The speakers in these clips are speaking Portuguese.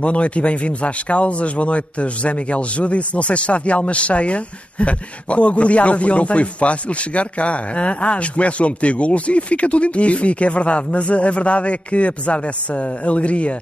Boa noite e bem-vindos às causas. Boa noite, José Miguel Júdice. Não sei se está de alma cheia com a goleada não, de ontem. Não foi fácil chegar cá. Ah, ah, Eles começam a meter golos e fica tudo entupido. E fica, é verdade. Mas a, a verdade é que, apesar dessa alegria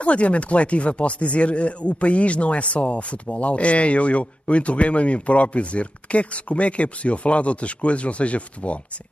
relativamente coletiva, posso dizer, eh, o país não é só futebol. Há outros é, eu, eu, eu interroguei-me a mim próprio a dizer que é que, como é que é possível falar de outras coisas não seja futebol? Sim.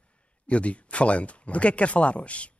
Eu digo, falando. Do que é que quer falar hoje?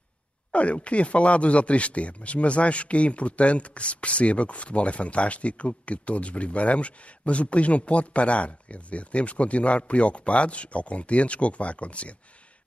Olha, eu queria falar dos ou três temas, mas acho que é importante que se perceba que o futebol é fantástico, que todos brigaremos, mas o país não pode parar. Quer dizer, temos de continuar preocupados ou contentes com o que vai acontecer.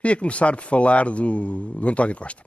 Queria começar por falar do, do António Costa.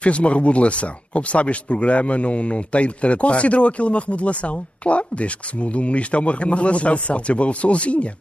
Fez uma remodelação. Como sabe, este programa não, não tem de tratar... Considerou aquilo uma remodelação? Claro, desde que se muda um ministro é uma remodelação. É uma remodelação. Pode ser uma remodelaçãozinha.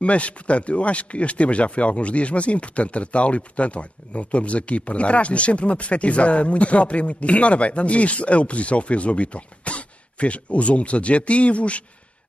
Mas, portanto, eu acho que este tema já foi há alguns dias, mas é importante tratá-lo e, portanto, olha, não estamos aqui para e dar... Traz-nos sempre uma perspectiva Exato. muito própria e muito diferente. Ora bem, Vamos isso a oposição fez o habitual. Fez, usou muitos adjetivos,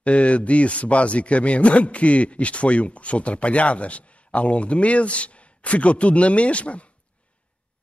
uh, disse basicamente que isto foi um, são atrapalhadas ao longo de meses, ficou tudo na mesma.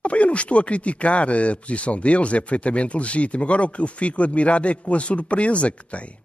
Ah, bem, eu não estou a criticar a posição deles, é perfeitamente legítimo. Agora, o que eu fico admirado é com a surpresa que tem.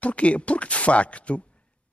Porquê? Porque, de facto,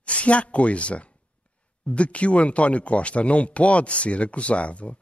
se há coisa de que o António Costa não pode ser acusado,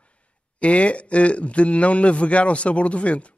é de não navegar ao sabor do vento.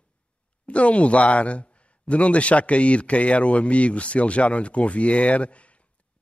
De não mudar, de não deixar cair quem era o amigo se ele já não lhe convier.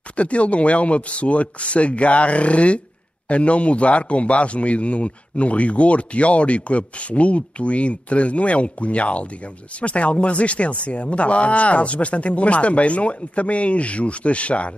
Portanto, ele não é uma pessoa que se agarre a não mudar com base num, num, num rigor teórico absoluto e intrans... não é um cunhal, digamos assim. Mas tem alguma resistência a mudar. Claro, casos bastante emblemáticos. Mas também, não, também é injusto achar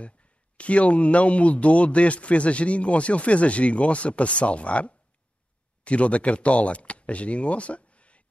que ele não mudou desde que fez a geringonça. Ele fez a geringonça para se salvar, tirou da cartola a geringonça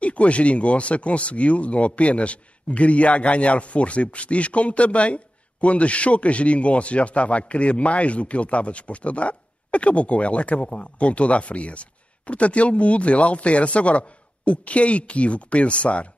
e com a geringonça conseguiu não apenas ganhar força e prestígio, como também, quando achou que a geringonça já estava a querer mais do que ele estava disposto a dar, acabou com ela. Acabou com ela. Com toda a frieza. Portanto, ele muda, ele altera-se. Agora, o que é equívoco pensar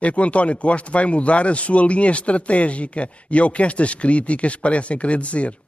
é que o António Costa vai mudar a sua linha estratégica. E é o que estas críticas parecem querer dizer.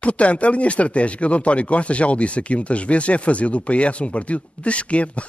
Portanto, a linha estratégica do António Costa, já o disse aqui muitas vezes, é fazer do PS um partido de esquerda.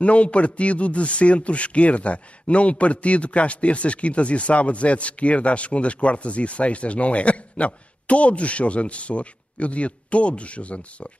Não um partido de centro-esquerda. Não um partido que às terças, quintas e sábados é de esquerda, às segundas, quartas e sextas não é. Não. Todos os seus antecessores, eu diria todos os seus antecessores,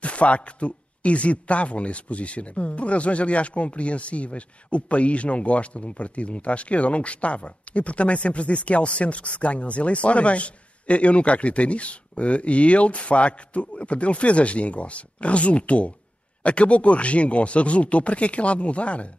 de facto, hesitavam nesse posicionamento. Hum. Por razões, aliás, compreensíveis. O país não gosta de um partido muito à esquerda, ou não gostava. E porque também sempre se disse que é ao centro que se ganham as eleições. Ora bem, eu nunca acreditei nisso. E ele, de facto, ele fez a geringonça. Resultou. Acabou com a geringonça. Resultou. Para que é que ele há de mudar?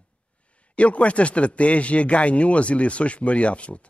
Ele, com esta estratégia, ganhou as eleições por maioria absoluta.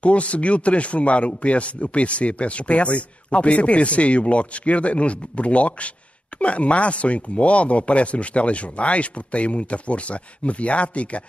Conseguiu transformar o, PS, o PC, peço o, PS? o, ah, o, P, PCP, o PC e o Bloco de Esquerda nos bloques que massam, incomodam, aparecem nos telejornais porque têm muita força mediática,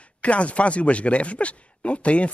fazem umas greves, mas não têm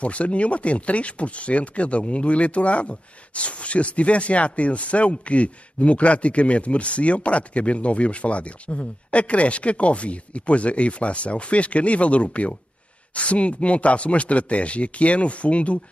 força nenhuma, têm 3% cada um do eleitorado. Se, se, tivessem a atenção que democraticamente mereciam, praticamente não ouvíamos falar deles. Uhum. A creche, que a Covid e depois a, a inflação fez que, a nível europeu, se montasse uma estratégia que é, no fundo,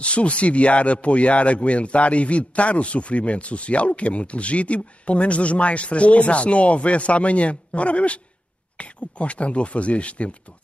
subsidiar, apoiar, aguentar, evitar o sofrimento social, o que é muito legítimo. Pelo menos dos mais fragilizados. Como se não houvesse amanhã. Ora bem, mas o que é que o Costa andou a fazer este tempo todo?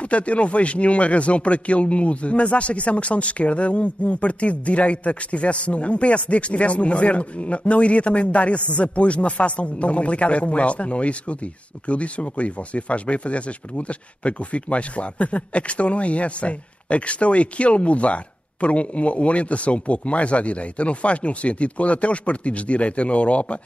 Portanto, eu não vejo nenhuma razão para que ele mude. Mas acha que isso é uma questão de esquerda? Um, um partido de direita que estivesse no. Não, um PSD que estivesse não, no não, governo não, não, iria também dar esses apoios numa fase tão, tão complicada como mal. esta? Não é isso que eu disse. O que eu disse foi uma coisa, e você faz bem fazer essas perguntas para que eu fique mais claro. A questão não é essa. Sim. A questão é que ele mudar para uma orientação um pouco mais à direita não faz nenhum sentido quando até os partidos de direita na Europa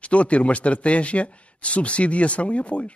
estão a ter uma estratégia de subsidiação e apoios.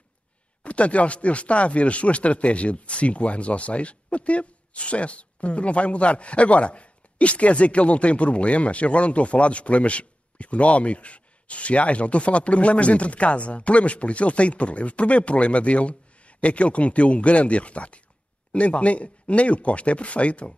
Portanto, ele está a ver a sua estratégia de 5 anos ou 6 para ter sucesso. Portanto, hum. não vai mudar. Agora, isto quer dizer que ele não tem problemas? Eu agora não estou a falar dos problemas económicos, sociais, não estou a falar de problemas Problemas políticos. dentro de casa. Problemas políticos. Ele tem problemas. O primeiro problema dele é que ele cometeu um grande erro tático. Nem, nem, nem o Costa é perfeito.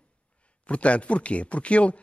Portanto, porquê? Porque ele,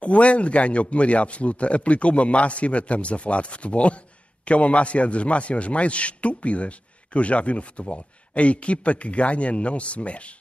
quando ganhou a maioria absoluta, aplicou uma máxima, estamos a falar de futebol, que é uma máxima das máximas mais estúpidas que eu já vi no futebol. A equipa que ganha não se mexe.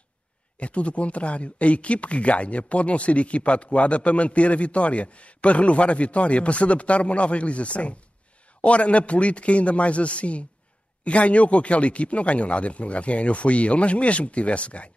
É tudo o contrário. A equipe que ganha pode não ser a equipa adequada para manter a vitória, para renovar a vitória, para se adaptar a uma nova realização. Sim. Ora, na política é ainda mais assim. ganhou com aquela equipe, não ganhou nada em primeiro lugar, quem ganhou foi ele, mas mesmo que tivesse ganho.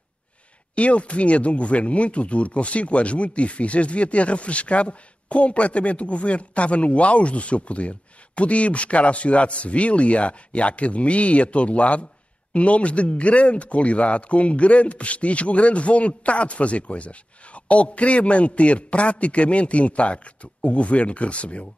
Ele que vinha de um governo muito duro, com cinco anos muito difíceis, devia ter refrescado completamente o governo. Estava no auge do seu poder. Podia ir buscar à sociedade civil e à, e à academia e a todo lado nomes de grande qualidade, com grande prestígio, com grande vontade de fazer coisas. Ao querer manter praticamente intacto o governo que recebeu,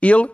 ele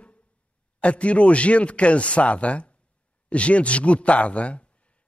atirou gente cansada, gente esgotada,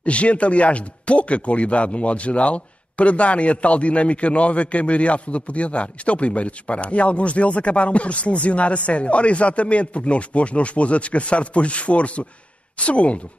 gente, aliás, de pouca qualidade no modo geral, para darem a tal dinâmica nova que a maioria absoluta podia dar. Isto é o primeiro disparate. E alguns deles acabaram por se lesionar a sério. Ora, exatamente, porque não os pôs, não os pôs a descansar depois do esforço. Segundo,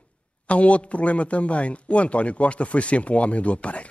há um outro problema também. O António Costa foi sempre um homem do aparelho.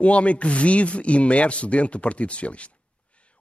Um homem que vive imerso dentro do Partido Socialista.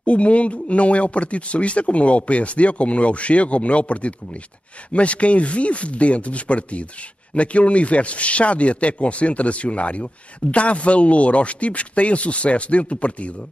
O mundo não é o Partido Socialista, como não é o PSD, como não é o Chega, como não é o Partido Comunista. Mas quem vive dentro dos partidos naquele universo fechado e até concentracionário, dá valor aos tipos que têm sucesso dentro do partido,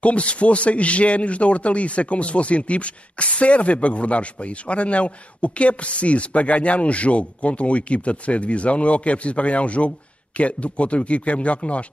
como se fossem gênios da hortaliça, como se fossem tipos que servem para governar os países. Ora, não. O que é preciso para ganhar um jogo contra uma equipe da terceira divisão não é o que é preciso para ganhar um jogo que é, contra uma equipe que é melhor que nós.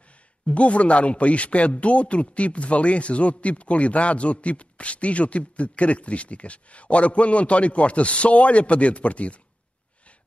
Governar um país pede outro tipo de valências, outro tipo de qualidades, outro tipo de prestígio, outro tipo de características. Ora, quando o António Costa só olha para dentro do partido,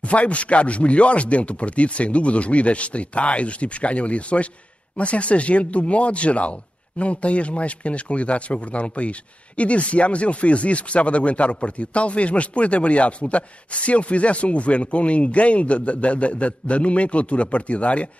vai buscar os melhores dentro do partido, sem dúvida, os líderes distritais, os tipos que ganham eleições, mas essa gente, do modo geral, não tem as mais pequenas qualidades para governar um país. E dir-se, ah, mas ele fez isso, precisava de aguentar o partido. Talvez, mas depois da maioria absoluta, se ele fizesse um governo com ninguém da, da, da, da nomenclatura partidária,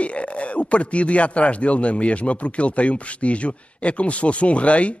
eh, o partido ia atrás dele na mesma, porque ele tem um prestígio, é como se fosse um rei,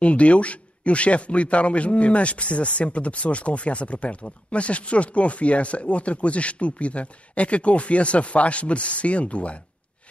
um deus, e um chefe militar ao mesmo tempo. Mas precisa sempre de pessoas de confiança por perto, ou não? Mas as pessoas de confiança, outra coisa estúpida, é que a confiança faz-se merecendo-a.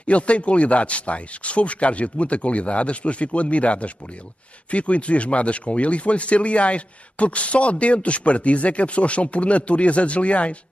Ele tem qualidades tais que, se for buscar gente de muita qualidade, as pessoas ficam admiradas por ele, ficam entusiasmadas com ele e vão-lhe ser leais. Porque só dentro dos partidos é que as pessoas são, por natureza, desleais.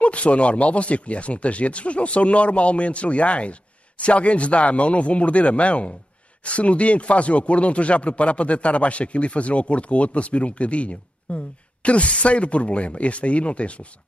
Uma pessoa normal, você conhece muita gente, as pessoas não são normalmente desleais. Se alguém lhes dá a mão, não vão morder a mão se no dia em que fazem o acordo não estão já a preparar para deitar abaixo aquilo e fazer um acordo com o outro para subir um bocadinho. Hum. Terceiro problema, este aí não tem solução,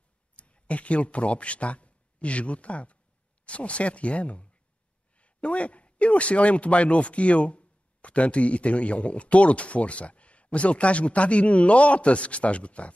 é que ele próprio está esgotado. São sete anos. Não é? Eu ele é muito mais novo que eu, portanto, e, e tem e é um touro de força. Mas ele está esgotado e nota-se que está esgotado.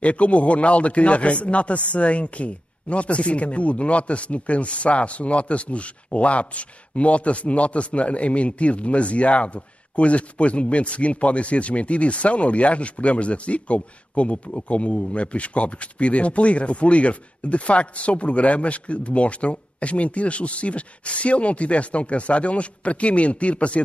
É como o Ronaldo a querer Nota-se nota em quê? Nota-se em tudo, nota-se no cansaço, nota-se nos lápis, nota-se nota em mentir demasiado, coisas que depois no momento seguinte podem ser desmentidas e são, aliás, nos programas da RSIC, como, como, como é periscópico, estupidez. O polígrafo. O polígrafo. De facto, são programas que demonstram as mentiras sucessivas. Se ele não tivesse tão cansado, ele não, para que mentir para ser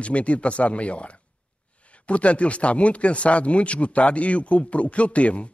desmentido passado meia hora? Portanto, ele está muito cansado, muito esgotado e o que eu temo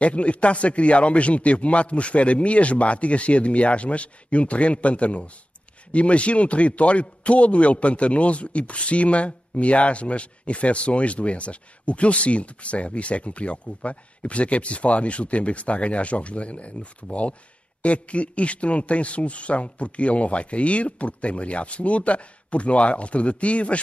é que está-se a criar ao mesmo tempo uma atmosfera miasmática, cheia de miasmas, e um terreno pantanoso. Imagina um território todo ele pantanoso e por cima miasmas, infecções, doenças. O que eu sinto, percebe, isso é que me preocupa, e por isso é que é preciso falar nisto o tempo em que se está a ganhar jogos no, no futebol, é que isto não tem solução, porque ele não vai cair, porque tem maioria absoluta, porque não há alternativas,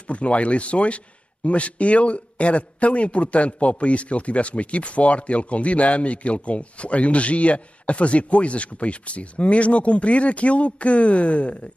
porque não há eleições, mas ele era tão importante para o país que ele tivesse uma equipe forte, ele com dinâmica, ele com energia, a fazer coisas que o país precisa. Mesmo a cumprir aquilo que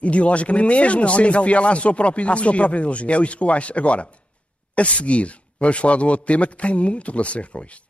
ideologicamente Mesmo sendo nível, fiel à sua própria ideologia. À sua própria ideologia. É isso que eu acho. Agora, a seguir, vamos falar de um outro tema que tem muito relação com isto.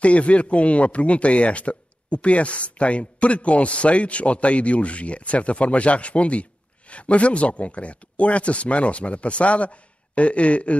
Tem a ver com, a pergunta é esta, o PS tem preconceitos ou tem ideologia? De certa forma já respondi. Mas vamos ao concreto. Ou esta semana, ou a semana passada,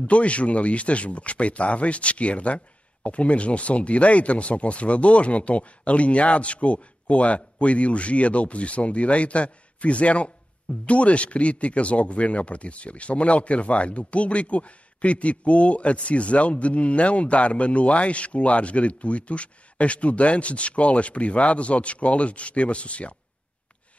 dois jornalistas respeitáveis de esquerda, ou pelo menos não são de direita, não são conservadores, não estão alinhados com, com, a, com a ideologia da oposição de direita, fizeram duras críticas ao governo e ao Partido Socialista. O Manuel Carvalho, do Público, criticou a decisão de não dar manuais escolares gratuitos a estudantes de escolas privadas ou de escolas do sistema social.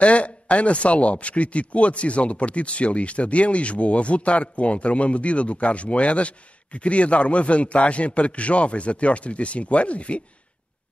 A Ana Sá Lopes criticou a decisão do Partido Socialista de, em Lisboa, votar contra uma medida do Carlos Moedas que queria dar uma vantagem para que jovens até aos 35 anos, enfim,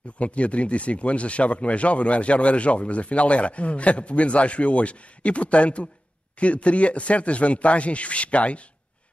eu quando tinha 35 anos achava que não é jovem, não era, já não era jovem, mas afinal era, hum. pelo menos acho eu hoje. E, portanto, que teria certas vantagens fiscais,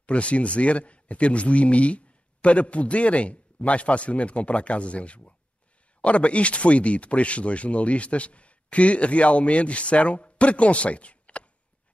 por assim dizer, em termos do IMI, para poderem mais facilmente comprar casas em Lisboa. Ora bem, isto foi dito por estes dois jornalistas que realmente disseram preconceitos.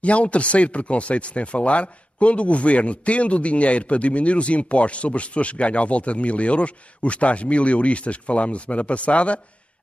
E há um terceiro preconceito que se tem a falar, quando o governo, tendo dinheiro para diminuir os impostos sobre as pessoas que ganham à volta de mil euros, os tais mil euristas que falámos na semana passada,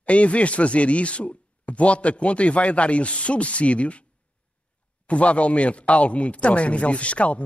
em vez de fazer isso, vota contra e vai dar em subsídios provavelmente algo muito Também a nível disso. fiscal.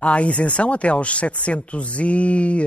Há isenção até aos 700 e...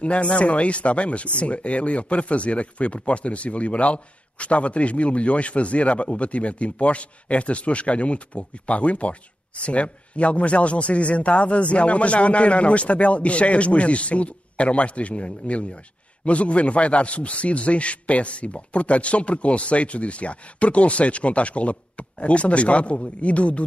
Não, não, não é isso, está bem, mas Sim. É, é, para fazer, a que foi a proposta da iniciativa liberal, custava 3 mil milhões fazer o batimento de impostos a estas pessoas que ganham muito pouco e que pagam impostos. Sim. É? E algumas delas vão ser isentadas e não, há outras que vão ter duas tabelas. É depois disso sim. tudo, eram mais de 3 milhões, mil milhões mas o governo vai dar subsídios em espécie. Bom, portanto, são preconceitos, dir-se á Preconceitos contra a escola pública. A questão da escola pública. E do, do,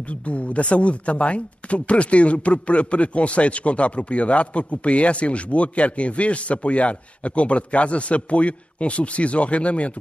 do, da saúde também? Preconceitos contra a propriedade, porque o PS em Lisboa quer que, em vez de se apoiar a compra de casa, se apoie com subsídios ao arrendamento,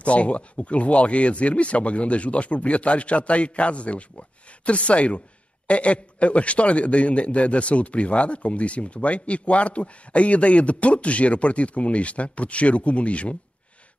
o que levou alguém a dizer-me isso é uma grande ajuda aos proprietários que já têm casas em Lisboa. Terceiro, é, é, a história da, da, da, saúde privada, como disse muito bem, e quarto, a ideia de proteger o Partido Comunista, proteger o comunismo,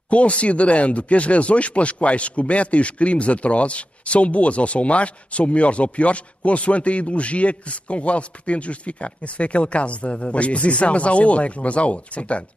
considerando que as razões pelas quais se cometem os crimes atrozes são boas ou são más, são melhores ou piores, consoante a ideologia que se, com a qual se pretende justificar. Isso foi aquele caso da, da, exposição. Mas há outros, mas há outros, portanto.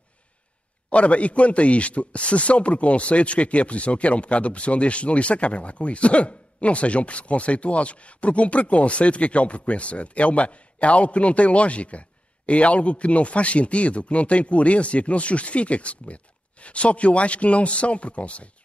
Ora bem, e quanto a isto, se são preconceitos, o que é que é a posição? Eu quero um bocado a posição destes jornalistas, acabem lá com isso. Não sejam preconceituosos. Porque um preconceito, o que é que é um preconceito? É, uma, é algo que não tem lógica. É algo que não faz sentido, que não tem coerência, que não se justifica que se cometa. Só que eu acho que não são preconceitos.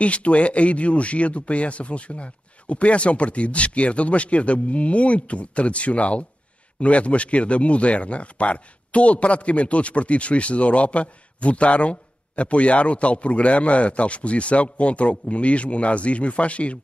Isto é a ideologia do PS a funcionar. O PS é um partido de esquerda, de uma esquerda muito tradicional, não é de uma esquerda moderna. Repare, todo, praticamente todos os partidos socialistas da Europa votaram, apoiaram o tal programa, a tal exposição contra o comunismo, o nazismo e o fascismo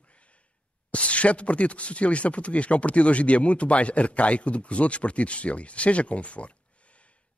exceto o Partido Socialista Português, que é um partido hoje em dia muito mais arcaico do que os outros partidos socialistas, seja como for.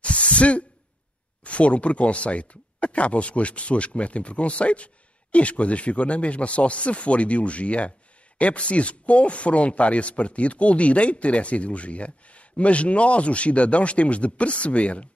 Se for um preconceito, acabam-se com as pessoas que cometem preconceitos e as coisas ficam na mesma. Só se for ideologia, é preciso confrontar esse partido com o direito de ter essa ideologia, mas nós, os cidadãos, temos de perceber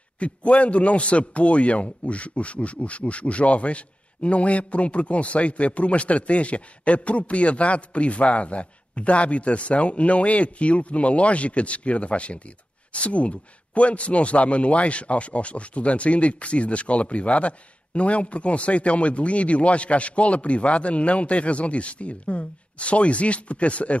que quando não se apoiam os, os, os, os jovens, não é por um preconceito, é por uma estratégia. A propriedade privada da habitação não é aquilo que, numa lógica de esquerda, faz sentido. Segundo, quando se não se dá manuais aos, aos, aos estudantes, ainda que precisem da escola privada, não é um preconceito, é uma linha ideológica. A escola privada não tem razão de existir. Hum. Só existe porque a, a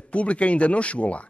pública ainda não chegou lá.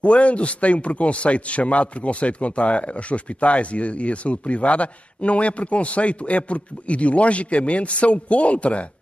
Quando se tem um preconceito chamado preconceito contra os hospitais e a, e a saúde privada, não é preconceito, é porque ideologicamente são contra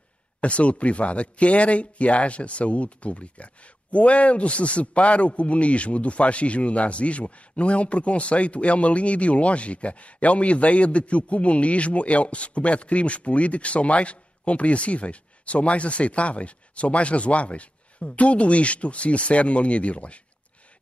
a saúde privada, querem que haja saúde pública. Quando se separa o comunismo do fascismo e do nazismo, não é um preconceito, é uma linha ideológica. É uma ideia de que o comunismo é, se comete crimes políticos são mais compreensíveis, são mais aceitáveis, são mais razoáveis. Hum. Tudo isto se insere numa linha ideológica.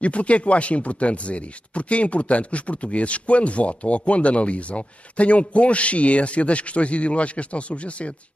E porquê é que eu acho importante dizer isto? Porque é importante que os portugueses, quando votam ou quando analisam, tenham consciência das questões ideológicas que estão subjacentes.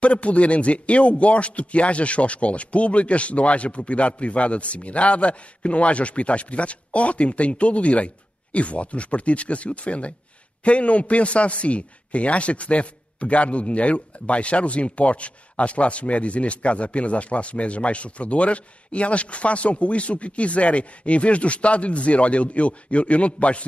Para poderem dizer, eu gosto que haja só escolas públicas, que não haja propriedade privada disseminada, que não haja hospitais privados, ótimo, tenho todo o direito. E voto nos partidos que assim o defendem. Quem não pensa assim, quem acha que se deve pegar no dinheiro, baixar os impostos às classes médias e, neste caso, apenas às classes médias mais sofredoras e elas que façam com isso o que quiserem. Em vez do Estado lhe dizer, olha, eu, eu, eu não te baixo os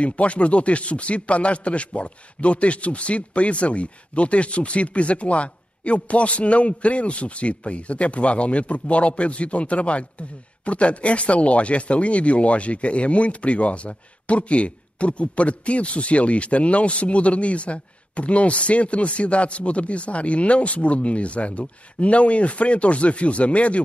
impostos, mas dou-te este subsídio para andar de transporte, dou-te este subsídio para ir ali, dou-te este subsídio para ir acolá. Eu posso não querer o subsídio para isso, até provavelmente porque moro ao pé do sítio onde trabalho. Uhum. Portanto, esta loja, esta linha ideológica é muito perigosa. Porquê? Porque o Partido Socialista não se moderniza porque não sente necessidade de se modernizar. E não se modernizando, não enfrenta os desafios a médio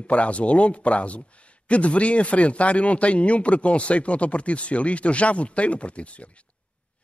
prazo ou a longo prazo que deveria enfrentar. Eu não tenho nenhum preconceito contra o Partido Socialista. Eu já votei no Partido Socialista.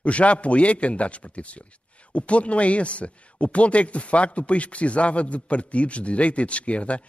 Eu já apoiei candidatos do Partido Socialista. O ponto não é esse. O ponto é que, de facto, o país precisava de partidos de direita e de esquerda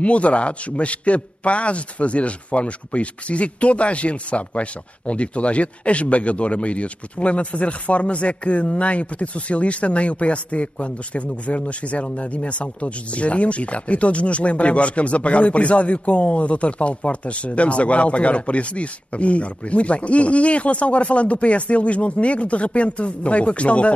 moderados, mas capazes de fazer as reformas que o país precisa e que toda a gente sabe quais são. Não digo toda a gente, a esmagadora maioria dos portugueses. O problema de fazer reformas é que nem o Partido Socialista, nem o PSD, quando esteve no governo, as fizeram na dimensão que todos desejaríamos Exato, e todos nos lembramos e agora estamos a pagar do episódio com o Dr. Paulo Portas. Estamos na, agora na a pagar o preço disso. E, preço muito disso, bem. E, e, em relação agora falando do PSD, Luís Montenegro, de repente veio não, com a questão da,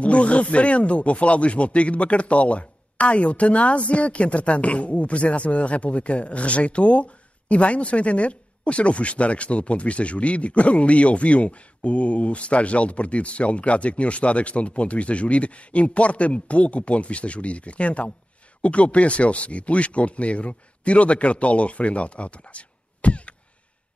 do referendo. Vou falar do Luís Montenegro e de uma cartola à eutanásia, que entretanto o Presidente da Assembleia da República rejeitou, e bem, no seu entender? Você não fui estudar a questão do ponto de vista jurídico. Eu li, ouvi um, o secretário-geral do Partido Social Democrata dizer que tinham estudado a questão do ponto de vista jurídico. Importa-me pouco o ponto de vista jurídico. E então? O que eu penso é o seguinte: Luís Montenegro tirou da cartola o referendo à eutanásia.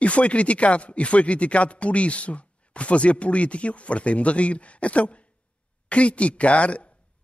E foi criticado. E foi criticado por isso, por fazer política. E eu fartei-me de rir. Então, criticar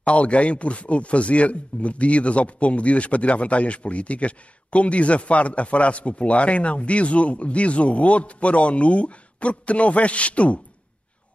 alguém por fazer medidas ou propor medidas para tirar vantagens políticas. Como diz a, far, a frase popular? Diz, o, diz o roto para o nu porque te não vestes tu.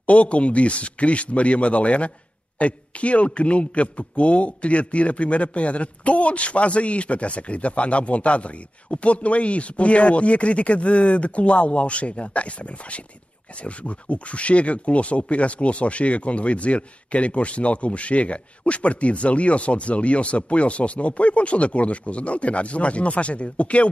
Ou, como disse Cristo de Maria Madalena, aquele que nunca pecou que lhe atira a primeira pedra. Todos fazem isto. Até essa crítica dá vontade de rir. O ponto não é isso. O ponto e, é a, outro. e a crítica de, de colá-lo ao Chega? Não, isso também não faz sentido. Dizer, o que Chega colou o PS colou só Chega quando veio dizer que querem constitucional como Chega. Os partidos aliam-se ou desaliam-se, apoiam-se ou se não apoiam quando estão de acordo nas coisas. Não, tem nada. Isso não, não, faz, não faz sentido. O que é o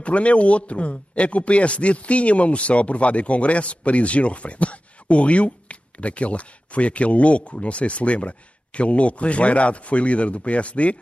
problema é o outro. Hum. É que o PSD tinha uma moção aprovada em Congresso para exigir um referendo. O Rio, daquele, foi aquele louco, não sei se lembra, aquele louco desvairado que foi líder do PSD,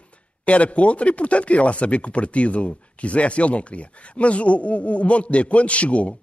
era contra e, portanto, queria lá saber que o partido quisesse. Ele não queria. Mas o, o, o Montenegro, quando chegou,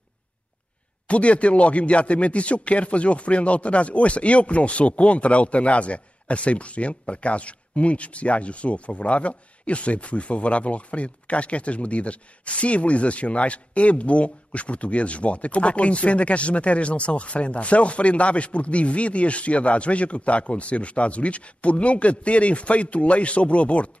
podia ter logo imediatamente disse eu quero fazer o referendo à eutanásia. Ouça, eu que não sou contra a eutanásia a 100%, para casos muito especiais eu sou favorável, eu sempre fui favorável ao referendo, porque acho que estas medidas civilizacionais é bom que os portugueses votem. Como Há aconteceu. quem defenda que estas matérias não são referendáveis. São referendáveis porque dividem as sociedades. Veja o que está a acontecer nos Estados Unidos por nunca terem feito leis sobre o aborto.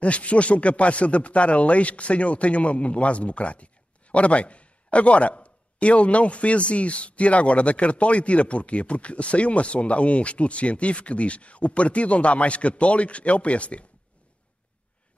As pessoas são capazes de se adaptar a leis que tenham uma base democrática. Ora bem, agora, ele não fez isso. Tira agora da cartola e tira porquê? Porque saiu uma sonda, um estudo científico que diz o partido onde há mais católicos é o PSD.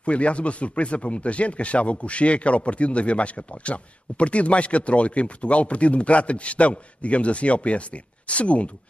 Foi, aliás, uma surpresa para muita gente que achava que o Chega era o partido onde havia mais católicos. Não. O partido mais católico em Portugal, o Partido Democrata Cristão, digamos assim, é o PSD. Segundo,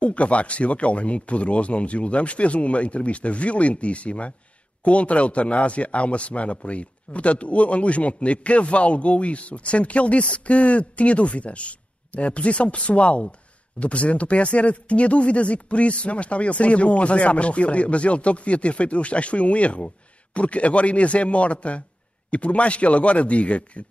o Cavaco Silva, que é um homem muito poderoso, não nos iludamos, fez uma entrevista violentíssima contra a eutanásia há uma semana por aí. Portanto, o Luís Montenegro cavalgou isso. Sendo que ele disse que tinha dúvidas. A posição pessoal do presidente do PS era que tinha dúvidas e que por isso não, mas estava, ele seria bom quiser, avançar mas, para um ele, mas ele então que devia ter feito, acho que foi um erro, porque agora Inês é morta. E por mais que ele agora diga que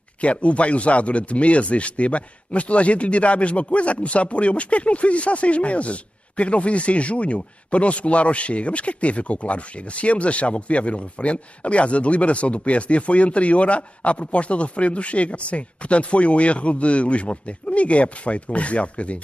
quer, o vai usar durante meses este tema, mas toda a gente lhe dirá a mesma coisa, a começar por eu. Mas porquê é que não fez isso há seis meses? Porquê é que não fez isso em junho? Para não se colar ao Chega. Mas o que é que tem a ver com o colar ao Chega? Se ambos achavam que devia haver um referendo, aliás, a deliberação do PSD foi anterior à, à proposta de referendo do Chega. Sim. Portanto, foi um erro de Luís Montenegro. Ninguém é perfeito, como dizia há bocadinho.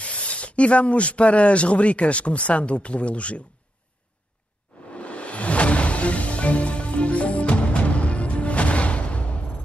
e vamos para as rubricas, começando pelo elogio.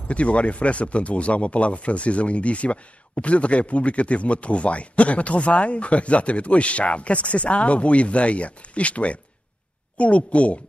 Eu estive agora em França, portanto vou usar uma palavra francesa lindíssima. O Presidente da República teve uma trouvaille. Uma trouvaille? Exatamente, um achado. Que se... ah. Uma boa ideia. Isto é, colocou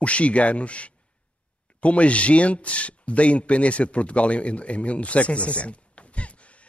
os ciganos como agentes da independência de Portugal em, em, no século XVII.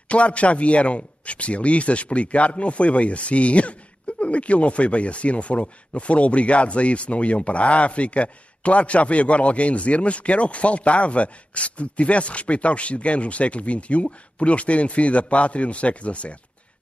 Claro que já vieram especialistas explicar que não foi bem assim. Aquilo não foi bem assim, não foram, não foram obrigados a ir se não iam para a África. Claro que já veio agora alguém dizer, mas que era o que faltava, que se tivesse respeitado os ciganos no século XXI, por eles terem definido a pátria no século XVII.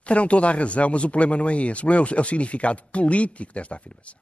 Terão toda a razão, mas o problema não é esse. O problema é o significado político desta afirmação.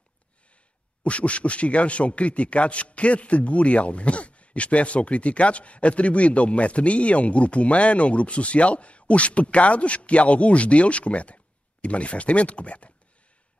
Os, os, os ciganos são criticados categorialmente. Isto é, são criticados atribuindo a uma etnia, a um grupo humano, a um grupo social, os pecados que alguns deles cometem. E manifestamente cometem.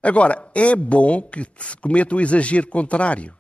Agora, é bom que se cometa o exagero contrário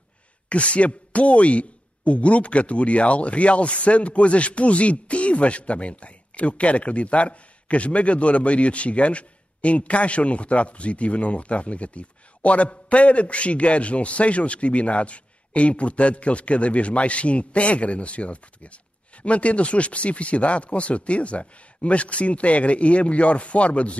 que se apoie o grupo categorial, realçando coisas positivas que também tem. Eu quero acreditar que a esmagadora maioria dos ciganos encaixam num retrato positivo e não num retrato negativo. Ora, para que os ciganos não sejam discriminados, é importante que eles cada vez mais se integrem na sociedade portuguesa. Mantendo a sua especificidade, com certeza, mas que se integrem. E a melhor forma de os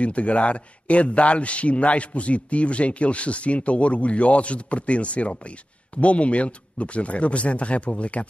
integrar é dar-lhes sinais positivos em que eles se sintam orgulhosos de pertencer ao país. Bom momento do Presidente da República. Do Presidente da República.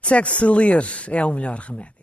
Segue-se ler é o melhor remédio.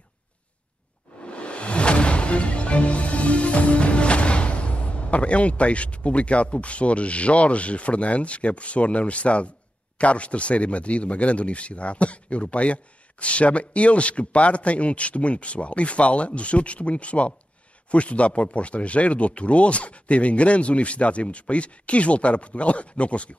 É um texto publicado pelo professor Jorge Fernandes, que é professor na Universidade Carlos III em Madrid, uma grande universidade europeia, que se chama Eles que Partem um Testemunho Pessoal. E fala do seu testemunho pessoal. Foi estudar para o estrangeiro, doutorou-se, teve em grandes universidades em muitos países, quis voltar a Portugal, não conseguiu.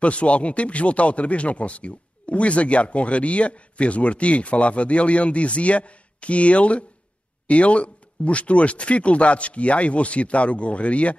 Passou algum tempo, quis voltar outra vez, não conseguiu. Luís Aguiar Conraria fez o artigo em que falava dele e onde dizia que ele, ele mostrou as dificuldades que há, e vou citar o Conraria,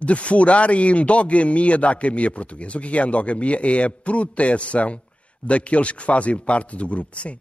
de furar a endogamia da academia portuguesa. O que é a endogamia? É a proteção daqueles que fazem parte do grupo. Sim.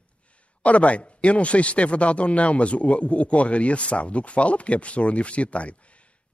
Ora bem, eu não sei se isto é verdade ou não, mas o, o, o Conraria sabe do que fala, porque é professor universitário.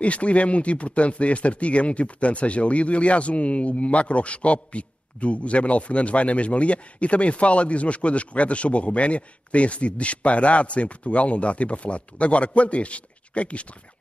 Este livro é muito importante, este artigo é muito importante seja lido, aliás um macroscópio do José Manuel Fernandes vai na mesma linha e também fala, diz umas coisas corretas sobre a Roménia, que têm sido disparados em Portugal, não dá tempo a falar de tudo. Agora, quanto a estes textos, o que é que isto revela?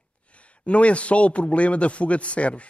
Não é só o problema da fuga de servos.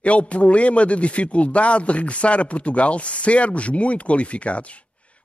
É o problema da dificuldade de regressar a Portugal servos muito qualificados,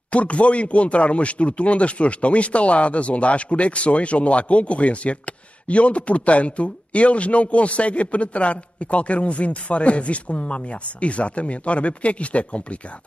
porque vão encontrar uma estrutura onde as pessoas estão instaladas, onde há as conexões, onde não há concorrência, e onde, portanto, eles não conseguem penetrar. E qualquer um vindo de fora é visto como uma ameaça. Exatamente. Ora bem, porquê é que isto é complicado?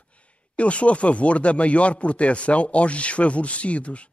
Eu sou a favor da maior proteção aos desfavorecidos,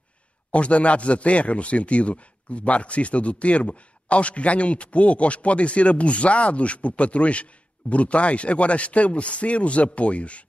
aos danados da terra, no sentido marxista do termo, aos que ganham muito pouco, aos que podem ser abusados por patrões brutais. Agora, estabelecer os apoios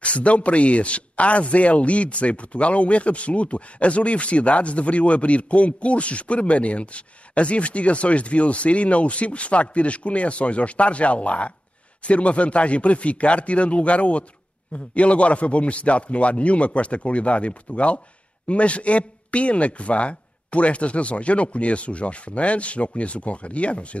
que se dão para esses às elites em Portugal é um erro absoluto. As universidades deveriam abrir concursos permanentes as investigações deviam ser, e não o simples facto de ter as conexões ou estar já lá, ser uma vantagem para ficar, tirando lugar a outro. Uhum. Ele agora foi para uma universidade que não há nenhuma com esta qualidade em Portugal, mas é pena que vá por estas razões. Eu não conheço o Jorge Fernandes, não conheço o Conraria, não sei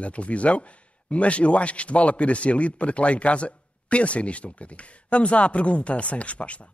da televisão, mas eu acho que isto vale a pena ser lido para que lá em casa pensem nisto um bocadinho. Vamos à pergunta sem resposta.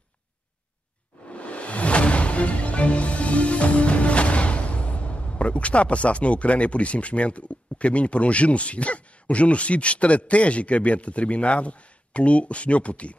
O que está a passar-se na Ucrânia é, pura e simplesmente, o caminho para um genocídio. Um genocídio estrategicamente determinado pelo Sr. Putin.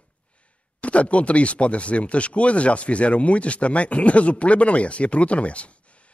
Portanto, contra isso podem fazer muitas coisas, já se fizeram muitas também, mas o problema não é esse, e a pergunta não é essa.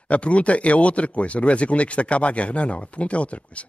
A pergunta é outra coisa, não é dizer quando é que isto acaba a guerra, não, não, a pergunta é outra coisa.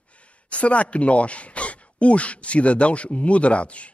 Será que nós, os cidadãos moderados,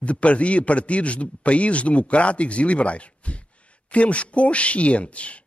de partidos de países democráticos e liberais, temos conscientes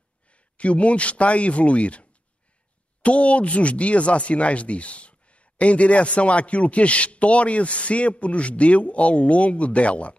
que o mundo está a evoluir Todos os dias há sinais disso, em direção àquilo que a história sempre nos deu ao longo dela,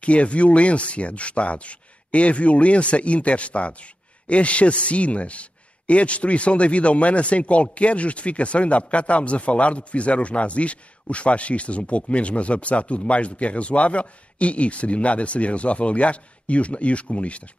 que é a violência dos Estados, é a violência interestados, é as chacinas, é a destruição da vida humana sem qualquer justificação. Ainda há bocado estávamos a falar do que fizeram os nazis, os fascistas um pouco menos, mas apesar de tudo mais do que é razoável, e, e seria, nada seria razoável, aliás, e os, e os comunistas.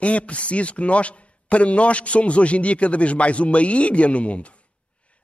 É preciso que nós para nós que somos hoje em dia cada vez mais uma ilha no mundo,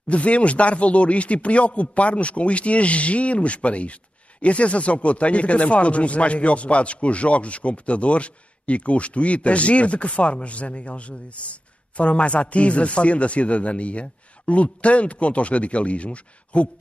devemos dar valor a isto e preocupar-nos com isto e agirmos para isto. E a sensação que eu tenho é que, que andamos todos muito José mais Miguel preocupados com os jogos dos computadores e com os twitters. Agir de que forma, José Miguel Júdice? Foram mais ativas? Exercendo forma... a cidadania, lutando contra os radicalismos,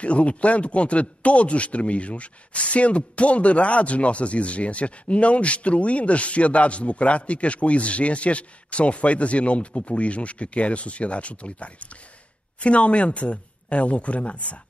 lutando contra todos os extremismos, sendo ponderados nossas exigências, não destruindo as sociedades democráticas com exigências que são feitas em nome de populismos que querem sociedades totalitárias. Finalmente, a loucura mansa.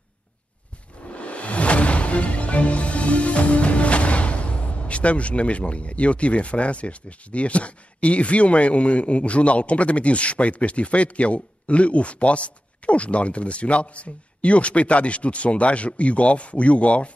Estamos na mesma linha. Eu estive em França estes, dias e vi uma, um, um jornal completamente insuspeito para este efeito, que é o Le Ouf Post, que é um jornal internacional, Sim. e o respeitado Instituto de Sondagem, o YouGov, o YouGov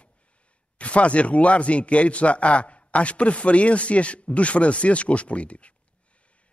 que fazem regulares inquéritos a, a, às preferências dos franceses com os políticos.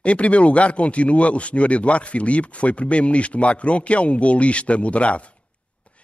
Em primeiro lugar, continua o Sr. Eduardo Philippe, que foi primeiro-ministro Macron, que é um golista moderado.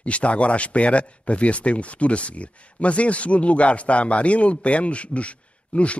E está agora à espera para ver se tem um futuro a seguir. Mas em segundo lugar está a Marine Le Pen, nos, nos nos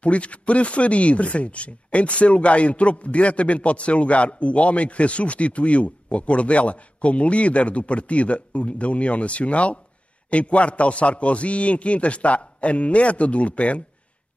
políticos preferidos. Preferidos, sim. Em terceiro lugar, entrou diretamente para o terceiro lugar o homem que substituiu o acordo dela como líder do partido da União Nacional. Em quarto está o Sarkozy e em quinta está a neta do Le Pen,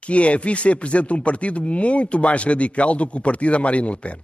que é vice-presidente de um partido muito mais radical do que o partido da Marine Le Pen.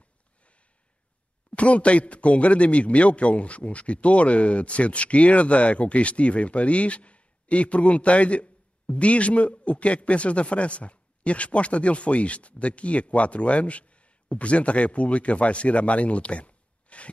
Perguntei com um grande amigo meu, que é um, um escritor eh, de centro-esquerda, com quem estive em Paris, e perguntei-lhe diz-me o que é que pensas da França. E a resposta dele foi isto: daqui a quatro anos, o Presidente da República vai ser a Marine Le Pen.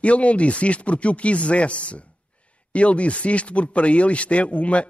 Ele não disse isto porque o quisesse. Ele disse isto porque para ele isto é uma,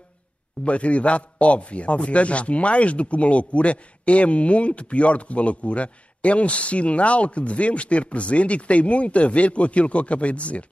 uma realidade óbvia. Óbvio, Portanto, já. isto mais do que uma loucura, é muito pior do que uma loucura. É um sinal que devemos ter presente e que tem muito a ver com aquilo que eu acabei de dizer.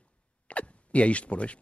E é isto por hoje.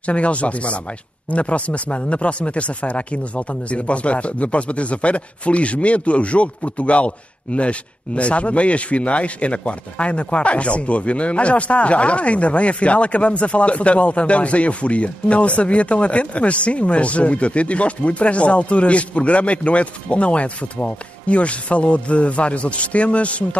José Miguel Para a Júdice. semana a mais. Na próxima semana, na próxima terça-feira, aqui nos voltamos E a na próxima, encontrar. na próxima terça-feira, felizmente, o jogo de Portugal nas, nas meias finais é na quarta. Ah, é na quarta. Ah, já sim. estou a ver na- Ah, já está. já- já ah, estou. ainda bem, afinal Já. acabamos a falar de futebol ta- também. Estamos em euforia. Não o sabia tão atento, mas sim, mas Sou muito atento e gosto muito de futebol. alturas- Este programa é que não é de futebol. não é de futebol. E hoje falou de vários outros temas. Muito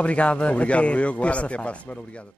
obrigada. Obrigado, Até eu, Clara. Até para a semana. Obrigado.